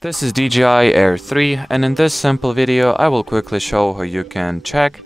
This is DJI Air 3 and in this simple video I will quickly show how you can check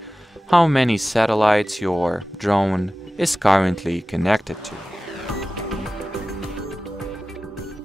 how many satellites your drone is currently connected to.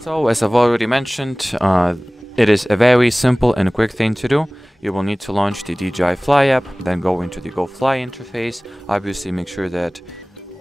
So as I've already mentioned, uh, it is a very simple and quick thing to do. You will need to launch the DJI Fly app, then go into the Go Fly interface. Obviously make sure that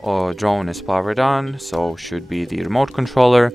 our drone is powered on, so should be the remote controller.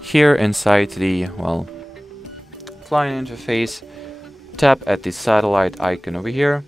Here inside the, well, flying interface, tap at the satellite icon over here.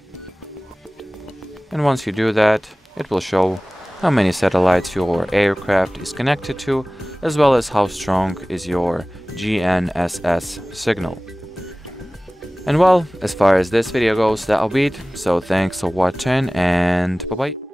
And once you do that, it will show how many satellites your aircraft is connected to, as well as how strong is your GNSS signal. And well, as far as this video goes, that'll be it. So thanks for watching and bye bye.